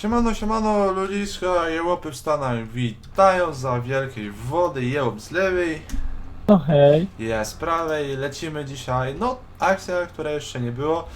Siemano, siemano, ludziska, jełopy w Stanach. Witają za wielkiej wody, jełop z lewej, No hej. ja z prawej, lecimy dzisiaj, no, akcja, której jeszcze nie było,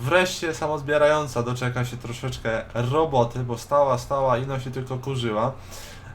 wreszcie samozbierająca doczeka się troszeczkę roboty, bo stała, stała, ino się tylko kurzyła.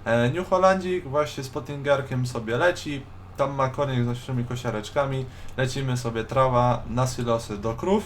E, New Hollandzik właśnie z pottingerkiem sobie leci, tam ma kornik z naszymi kosiareczkami, lecimy sobie trawa na silosy do krów,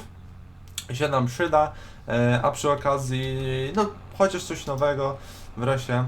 się nam przyda, e, a przy okazji, no, chociaż coś nowego wreszcie,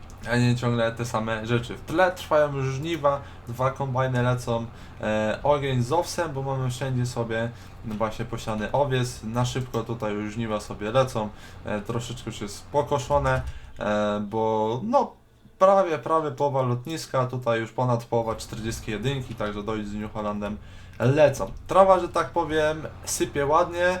a nie ciągle te same rzeczy. W tle trwają już żniwa, dwa kombajny lecą, e, ogień z owsem, bo mamy wszędzie sobie no właśnie posiany owiec, na szybko tutaj już żniwa sobie lecą, e, troszeczkę już jest pokoszone, e, bo no prawie, prawie połowa lotniska, tutaj już ponad połowa 41, także dojść z New Hollandem lecą. Trawa, że tak powiem, sypie ładnie,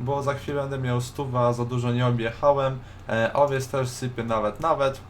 bo za chwilę będę miał stuwa, za dużo nie objechałem, e, owiec też sypie nawet, nawet,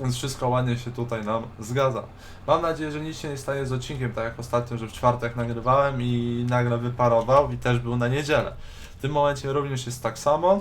więc wszystko ładnie się tutaj nam zgadza. Mam nadzieję, że nic się nie stanie z odcinkiem, tak jak ostatnio, że w czwartek nagrywałem i nagle wyparował i też był na niedzielę. W tym momencie również jest tak samo.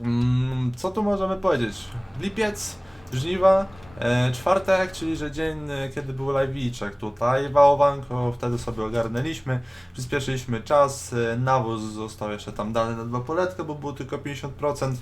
Mm, Co tu możemy powiedzieć? Lipiec, żniwa, e, czwartek, czyli że dzień, e, kiedy był live'iczek tutaj, wałowanko, wtedy sobie ogarnęliśmy, przyspieszyliśmy czas, e, nawóz został jeszcze tam dany na dwa poletkę, bo było tylko 50%.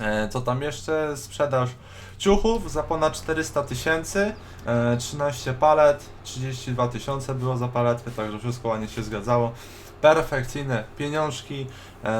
E, Co tam jeszcze? Sprzedaż ciuchów za ponad 400 tysięcy, e, 13 palet, 32 tysiące było za paletkę, także wszystko ładnie się zgadzało. Perfekcyjne pieniążki,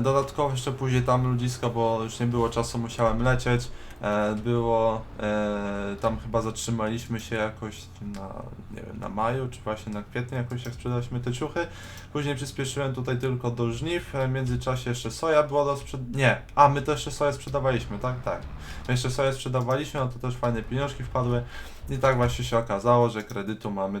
dodatkowo jeszcze później tam ludzisko, bo już nie było czasu, musiałem lecieć. E, Było, e, tam chyba zatrzymaliśmy się jakoś na, nie wiem, na maju, czy właśnie na kwietniu jakoś jak sprzedaliśmy te ciuchy. Później przyspieszyłem tutaj tylko do żniw, e, w międzyczasie jeszcze soja była do sprzed... Nie, a my to jeszcze soję sprzedawaliśmy, tak, tak. My jeszcze soję sprzedawaliśmy, no to też fajne pieniążki wpadły. I tak właśnie się okazało, że kredytu mamy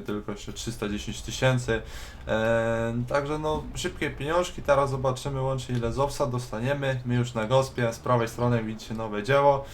tylko jeszcze 310 tysięcy. Eee, także no szybkie pieniążki, teraz zobaczymy łącznie ile z dostaniemy. My już na gospie, z prawej strony widzicie nowe dzieło,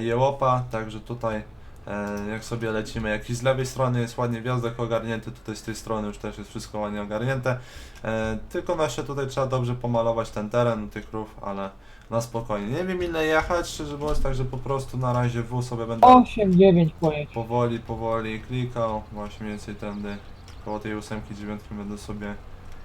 jełopa, także tutaj e, jak sobie lecimy, jak i z lewej strony jest ładnie wjazdek ogarnięty, tutaj z tej strony już też jest wszystko ładnie ogarnięte. E, tylko no jeszcze tutaj trzeba dobrze pomalować ten teren tych krów, ale na spokojnie. Nie wiem ile jechać, szczerze mówiąc, także po prostu na razie W sobie będę 8, 9 pojedź. powoli, powoli klikał, właśnie mniej więcej tędy, koło tej ósemki, dziewiątki będę sobie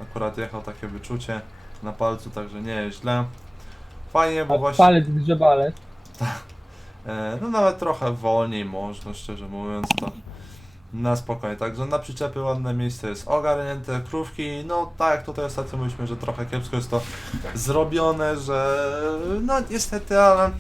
akurat jechał takie wyczucie na palcu, także nie jest źle. Fajnie, bo A właśnie, palec grzebalec. e, no nawet trochę wolniej można, szczerze mówiąc, to na spokojnie. Także na przyczepy ładne miejsce jest ogarnięte, krówki, no tak jak tutaj ostatnio mówiliśmy, że trochę kiepsko jest to zrobione, że no niestety, ale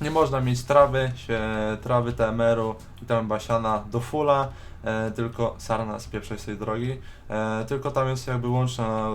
nie można mieć trawy, się, trawy TMR-u i tam basiana do fulla, e, tylko sarna z pierwszej z tej drogi, e, tylko tam jest jakby łączna,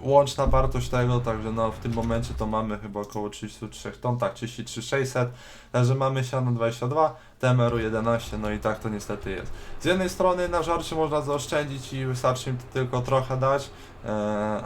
łączna wartość tego, także no w tym momencie to mamy chyba około 33 ton, tak 33 600, także mamy siano 22, TMR-u 11, no i tak to niestety jest. Z jednej strony na żarcie można zaoszczędzić i wystarczy im tylko trochę dać, e,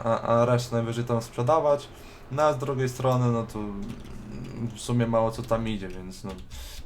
a, a resztę najwyżej tam sprzedawać, no a z drugiej strony no to w sumie mało co tam idzie, więc no,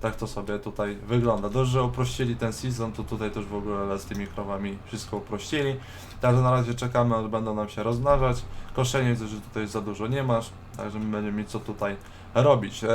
tak to sobie tutaj wygląda. Dobrze, że uprościli ten sezon, to tutaj też w ogóle z tymi krowami wszystko uprościli. Także na razie czekamy, aż będą nam się rozmnażać. Koszenie widzę, że tutaj za dużo nie masz, także my będziemy mieć co tutaj robić. Eee,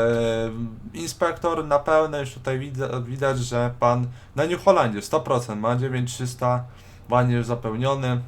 inspektor na pełne już tutaj widać, widać, że pan na New Hollandzie 100% ma 9300, ładnie już zapełniony.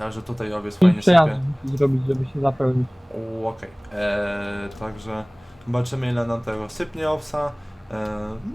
Także tutaj owiec fajnie raz sypie. musi zrobić, żeby się zapełnić. U, Okej, Eee, także zobaczymy ile nam tego sypnie owsa. Eee,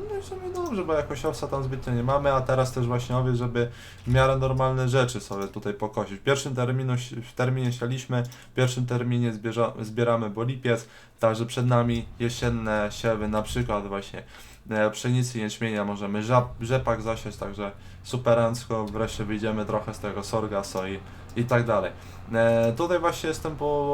no i w sumie dobrze, bo jakoś owsa tam zbytnio nie mamy, a teraz też właśnie owiec, żeby w miarę normalne rzeczy sobie tutaj pokosić. W pierwszym terminu, w terminie sialiśmy, w pierwszym terminie zbierza, zbieramy bo lipiec, także przed nami jesienne siewy, na przykład właśnie e, pszenicy, jęczmienia, możemy żab, rzepak zasiać, także superancko, wreszcie wyjdziemy trochę z tego sorga, soi i tak dalej. E, tutaj właśnie jestem po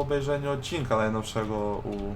obejrzeniu odcinka najnowszego u,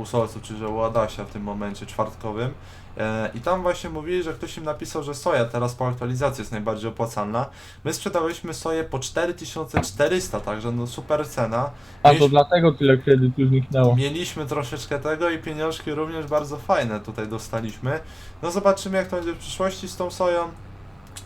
u Solcu, czyli u Adasia w tym momencie czwartkowym. E, I tam właśnie mówili, że ktoś im napisał, że soja teraz po aktualizacji jest najbardziej opłacalna. My sprzedawaliśmy soję po 4400, także no super cena. A to Mieliśmy- dlatego tyle kredytu zniknęło. Mieliśmy troszeczkę tego i pieniążki również bardzo fajne tutaj dostaliśmy. No zobaczymy jak to będzie w przyszłości z tą soją.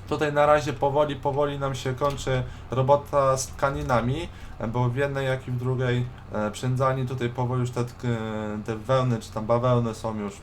Tutaj na razie powoli, powoli nam się kończy robota z tkaninami, e, bo w jednej, jak i w drugiej e, przędzalni tutaj powoli już te, tk- te wełny, czy tam bawełny są już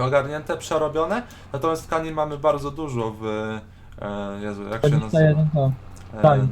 ogarnięte, przerobione, natomiast tkanin mamy bardzo dużo w, e, Jezu, jak się nazywa? 21 to. E, Tkanin.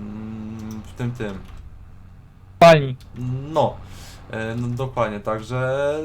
w tym, tym. Spalni. No, e, no dokładnie, także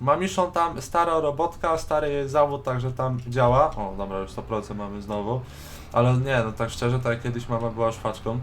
mamiszą tam stara robotka, stary zawód, także tam działa. O, dobra, już 100% mamy znowu. Ale nie, no tak szczerze, tak jak kiedyś mama była szwaczką,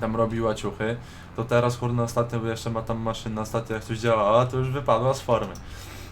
tam robiła ciuchy, to teraz kurde ostatnio jeszcze ma tam maszyna, ostatnio jak coś działała, to już wypadła z formy.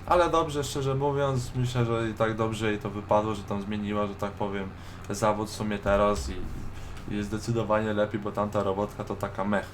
Ale dobrze, szczerze mówiąc, myślę, że i tak dobrze jej to wypadło, że tam zmieniła, że tak powiem, zawód w sumie teraz i jest zdecydowanie lepiej, bo tamta robotka to taka mech.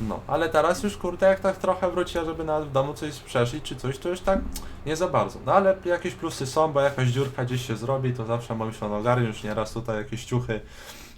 No, ale teraz już kurde, jak tak trochę wróciła, żeby nawet w domu coś przeszyć czy coś, to już tak nie za bardzo. No ale jakieś plusy są, bo jakaś dziurka gdzieś się zrobi, to zawsze mam się ogarnie, już nieraz tutaj jakieś ciuchy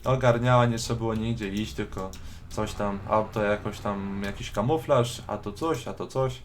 ogarniała, nie trzeba było nigdzie iść, tylko coś tam, a to jakoś tam jakiś kamuflaż, a to coś, a to coś.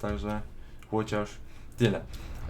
Także chociaż tyle.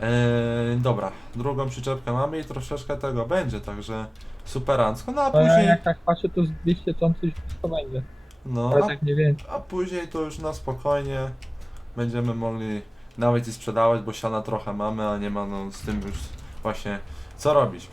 Eee, dobra, drugą przyczepkę mamy i troszeczkę tego będzie, także superancko. No a No ja później, jak tak patrzę, to z 200 ton coś wszystko będzie. no, Ale a tak nie wiem. a później to już na spokojnie będziemy mogli nawet i sprzedawać, bo siana trochę mamy, a nie ma no, z tym już właśnie co robić.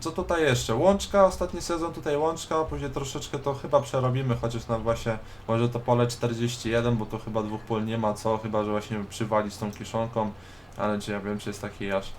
Co tutaj jeszcze? Łączka, ostatni sezon tutaj łączka, później troszeczkę to chyba przerobimy, chociaż nam właśnie może to pole 41, bo to chyba dwóch pól nie ma co, chyba że właśnie przywali z tą kiszonką, ale czy ja wiem, czy jest taki aż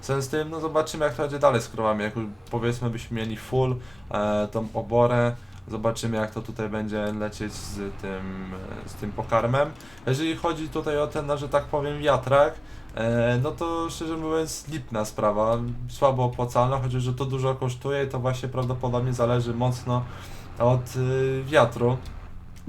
sens tym, no zobaczymy jak to będzie dalej z krowami, jak powiedzmy byśmy mieli full e, tą oborę, Zobaczymy jak to tutaj będzie lecieć z tym, z tym pokarmem. Jeżeli chodzi tutaj o ten, że tak powiem, wiatrak, e, no to szczerze mówiąc lipna sprawa, słabo opłacalna, chociaż że to dużo kosztuje i to właśnie prawdopodobnie zależy mocno od y, wiatru.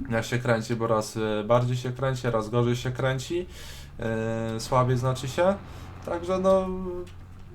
Jak się kręci, bo raz y, bardziej się kręci, raz gorzej się kręci, y, słabiej znaczy się. Także no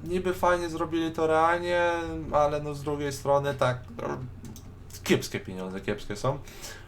niby fajnie zrobili to realnie, ale no z drugiej strony tak kiepskie pieniądze, kiepskie są.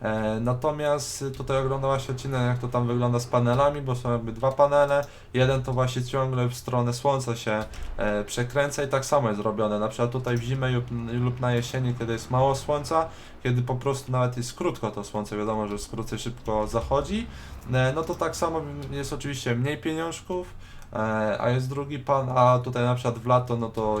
E, natomiast tutaj oglądała się odcinek, jak to tam wygląda z panelami, bo są jakby dwa panele. Jeden to właśnie ciągle w stronę słońca się e, przekręca i tak samo jest robione. Na przykład tutaj w zimę lub, lub na jesieni, kiedy jest mało słońca, kiedy po prostu nawet jest krótko to słońce, wiadomo, że skróty szybko zachodzi, e, no to tak samo jest oczywiście mniej pieniążków. E, A jest drugi pan, a tutaj na przykład w lato, no to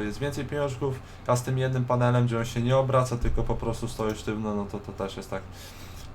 jest więcej pieniążków, a z tym jednym panelem, gdzie on się nie obraca, tylko po prostu stoi sztywno, no to to też jest tak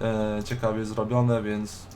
e, ciekawie zrobione, więc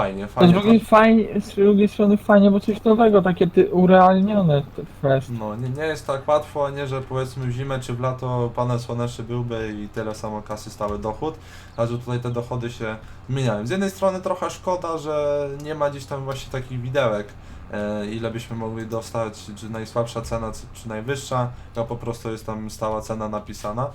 fajnie, To z fajnie. drugiej, fajnie, z drugiej strony fajnie, bo coś nowego, takie ty urealnione te fest. No, nie, nie jest tak łatwo, a nie, że powiedzmy w zimę czy w lato panel słoneczny byłby i tyle samo kasy stały dochód, a że tutaj te dochody się zmieniają. Z jednej strony trochę szkoda, że nie ma gdzieś tam właśnie takich widełek, e, ile byśmy mogli dostać, czy najsłabsza cena, czy, czy najwyższa, a po prostu jest tam stała cena napisana.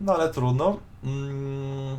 No ale trudno. Mm,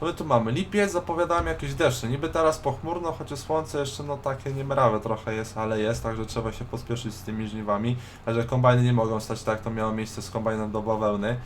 co my tu mamy? Lipiec, zapowiadałem jakieś deszcze. Niby teraz pochmurno, chociaż słońce jeszcze no takie niemrawe trochę jest, ale jest, także trzeba się pospieszyć z tymi żniwami. A że kombajny nie mogą stać tak, to miało miejsce z kombajnem do bawełny.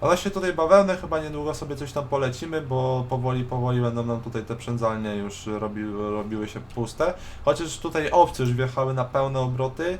A właśnie tutaj bawełnę chyba niedługo sobie coś tam polecimy, bo powoli, powoli będą nam tutaj te przędzalnie już robi, robiły się puste. Chociaż tutaj owce już wjechały na pełne obroty,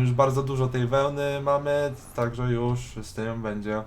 już bardzo dużo tej wełny mamy, także już z tym będzie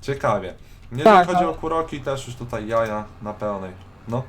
ciekawie. Jeżeli Tak, chodzi ale- o kuroki, też już tutaj jaja na pełnej. No,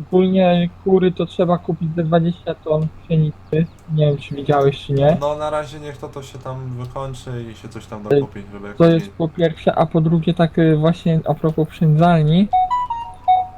Ogólnie kury to trzeba kupić ze 20 ton pszenicy. Nie wiem czy widziałeś czy nie. no na razie niech to, to się tam wykończy i się coś tam dokupi, żeby To jakoś jest po pierwsze, a po drugie tak y, właśnie a propos przędzalni.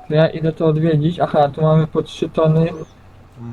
To ja idę to odwiedzić. Aha, tu mamy po 3 tony. Mhm.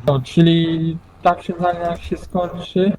No, czyli ta przędzalnia jak się skończy,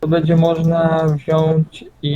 to będzie można wziąć i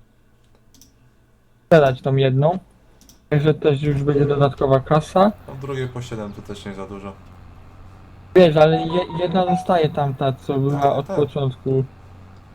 sprzedać tą jedną. Także też już będzie dodatkowa kasa. No, w drugiej po 7 to też nie za dużo. Wiesz, ale je, jedna zostaje tamta, co była od Tak. początku.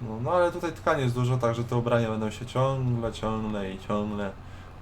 No, no ale tutaj tkanie jest dużo, także te ubrania będą się ciągle, ciągle i ciągle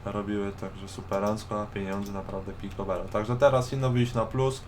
robiły, także superancko, a pieniądze naprawdę pikowera. Także teraz inno wyjść na plus,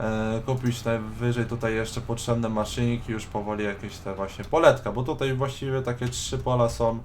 e, kupić najwyżej tutaj jeszcze potrzebne maszynki, już powoli jakieś te właśnie poletka, bo tutaj właściwie takie trzy pola są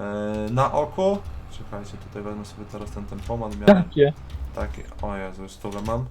e, na oku. Czekajcie, tutaj wezmę sobie teraz ten, pomad, miałem Jakie? taki, o Jezu, już stówę mam.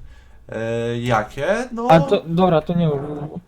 E, jakie? No... A to, dobra, to nie mów.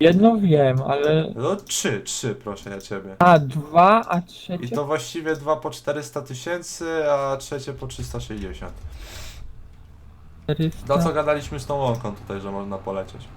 Jedno wiem, ale... No trzy, trzy proszę ja ciebie. A, dwa, a I trzecie... to właściwie dwa po 400 tysięcy, a trzecie po 360. 400. No co gadaliśmy z tą łąką tutaj, że można polecieć.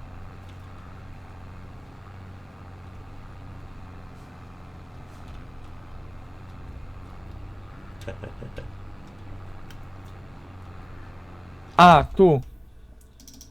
A, tu.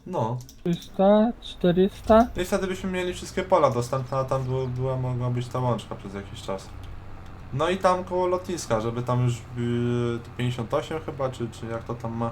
No. 300, 400. No i wtedy byśmy mieli wszystkie pola dostępne, a tam było, była mogła być ta łączka przez jakiś czas. No i tam koło lotniska, żeby tam już yy, to 58 chyba, czy, czy jak to tam ma.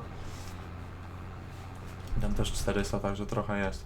Tam też 400, także trochę jest.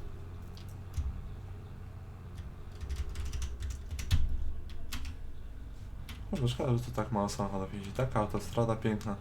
Może szkoda, że tu tak mało samochodów jeździ. Taka autostrada piękna.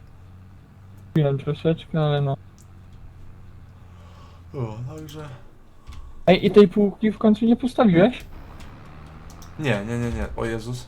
Wiem troszeczkę, ale no. O, także... Ej, i tej półki w końcu nie postawiłeś? Nie, nie, nie, nie. O Jezus.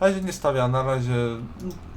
Na razie nie stawia, na razie...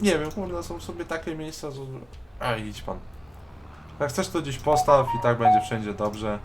Nie wiem, kurde, są sobie takie miejsca, że... A, idź pan. Jak chcesz to gdzieś postaw i tak będzie wszędzie dobrze.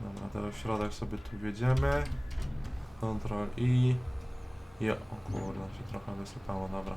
Dobra, teraz w środek sobie tu wjedziemy. Ctrl I. I o kurde, się trochę wysypało, dobra.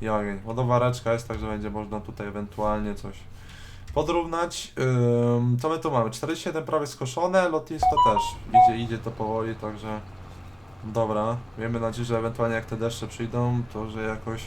I ogień. Ładowareczka jest, także będzie można tutaj ewentualnie coś podrównać. Ym, co my tu mamy? 47 prawie skoszone, lotnisko też. Idzie, idzie to powoli, także dobra. Miejmy nadzieję, że ewentualnie jak te deszcze przyjdą, to że jakoś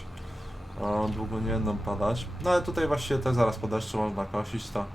o, długo nie będą padać. No ale tutaj właściwie też zaraz po deszczu można kosić to.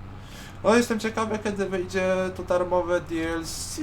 No jestem ciekawy kiedy wyjdzie to darmowe DLC,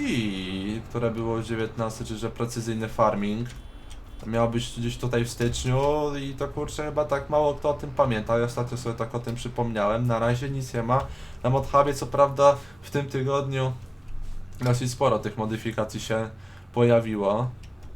które było 19, czyli że precyzyjny farming. Miało być gdzieś tutaj w styczniu i to kurczę chyba tak mało kto o tym pamięta. Ja ostatnio sobie tak o tym przypomniałem. Na razie nic nie ma. Na Modhubie co prawda w tym tygodniu dosyć sporo tych modyfikacji się pojawiło.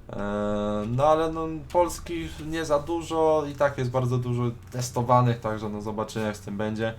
Eee, No ale no polskich nie za dużo i tak jest bardzo dużo testowanych, także no zobaczymy jak z tym będzie.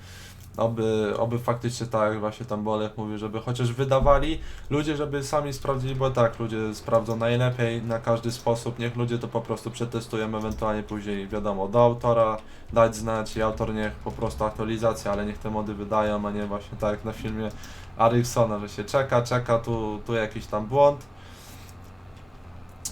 Oby, oby faktycznie tak właśnie tam Bolek mówił, żeby chociaż wydawali ludzie, żeby sami sprawdzili, bo tak, ludzie sprawdzą najlepiej na każdy sposób, niech ludzie to po prostu przetestują, ewentualnie później wiadomo, do autora dać znać i autor niech po prostu aktualizację, ale niech te mody wydają, a nie właśnie tak jak na filmie Ariksona, że się czeka, czeka, tu, tu jakiś tam błąd.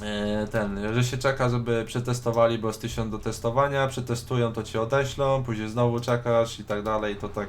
E, Ten, że się czeka, żeby przetestowali, bo jest 1000 do testowania, przetestują, to ci odeślą, później znowu czekasz i tak dalej, to tak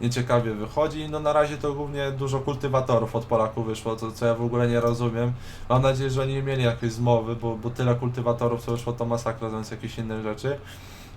nieciekawie wychodzi. No na razie to głównie dużo kultywatorów od Polaków wyszło, to co ja w ogóle nie rozumiem. Mam nadzieję, że oni mieli jakiejś zmowy, bo, bo tyle kultywatorów co wyszło to masakra, zamiast jakieś inne rzeczy.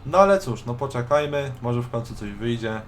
No ale cóż, no poczekajmy, może w końcu coś wyjdzie,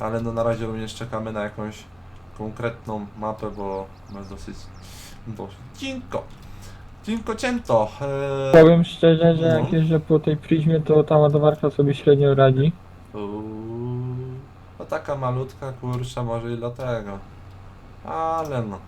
ale no na razie również czekamy na jakąś konkretną mapę, bo jest dosyć, dosyć. Cięto. Eee, Powiem szczerze, że No. jak jeżdżę po tej pryzmie, to ta ładowarka sobie średnio radzi. Uuu, no taka malutka kurcza może i dlatego. Ale no.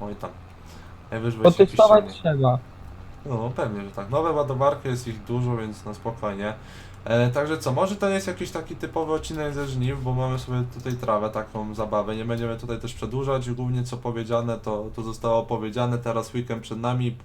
Oj tam. Najwyżej się Potestować piszemy. trzeba. No pewnie, że tak. Nowe ładowarki jest ich dużo, więc na spokojnie. E, także co, może to nie jest jakiś taki typowy odcinek ze żniw, bo mamy sobie tutaj trawę, taką zabawę. Nie będziemy tutaj też przedłużać. Głównie co powiedziane, to, to zostało powiedziane. Teraz weekend przed nami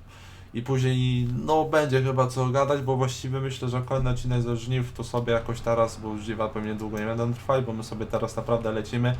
i później, no będzie chyba co gadać, bo właściwie myślę, że kolejny odcinek ze żniw to sobie jakoś teraz, bo żniwa pewnie długo nie będą trwać, bo my sobie teraz naprawdę lecimy.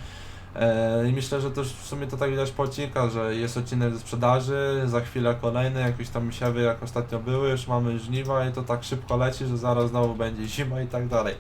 E, I myślę, że też w sumie to tak widać po odcinkach, że jest odcinek ze sprzedaży, za chwilę kolejny, jakieś tam siewy jak ostatnio były, już mamy żniwa i to tak szybko leci, że zaraz znowu będzie zima i tak dalej.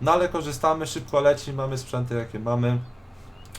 No ale korzystamy, szybko leci, mamy sprzęty jakie mamy,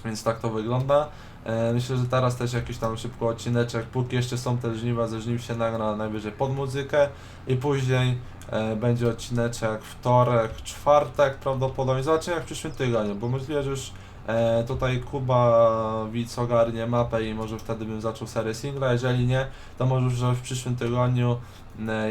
więc tak to wygląda. E, Myślę, że teraz też jakiś tam szybko odcineczek, póki jeszcze są te żniwa, ze żniw się nagra najwyżej pod muzykę i później e, będzie odcineczek wtorek, czwartek prawdopodobnie, zobaczymy jak w przyszłym tygodniu, bo możliwe, że już e, tutaj Kuba widz ogarnie mapę i może wtedy bym zaczął serię singla, jeżeli nie, to może już w przyszłym tygodniu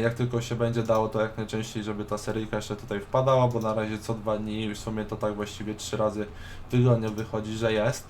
jak tylko się będzie dało, to jak najczęściej, żeby ta seryjka jeszcze tutaj wpadała, bo na razie co dwa dni, w sumie to tak właściwie trzy razy w tygodniu wychodzi, że jest.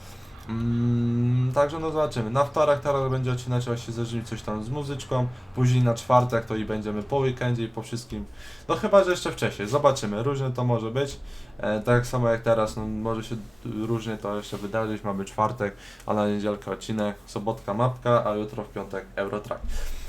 Mm, także no zobaczymy. Na wtorek teraz będzie odcinek ze żniw coś tam z muzyczką, później na czwartek to i będziemy po weekendzie i po wszystkim. No chyba, że jeszcze wcześniej. Zobaczymy. Różnie to może być. E, tak samo jak teraz, no, może się różnie to jeszcze wydarzyć. Mamy czwartek, a na niedzielkę odcinek, sobotka mapka, a jutro w piątek Eurotrack.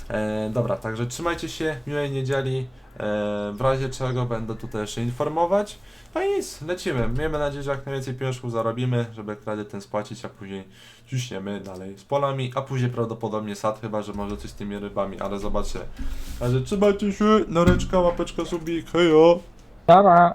E, dobra, także trzymajcie się, miłej niedzieli. W razie czego będę tutaj jeszcze informować. No i nic, lecimy. Miejmy nadzieję, że jak najwięcej pieniążków zarobimy, żeby kredyt ten spłacić, a później ciśniemy dalej z polami, a później prawdopodobnie sad, chyba że może coś z tymi rybami, ale zobaczcie. Także trzymajcie się, nareczka, łapeczka, subik, hejo! Dobra.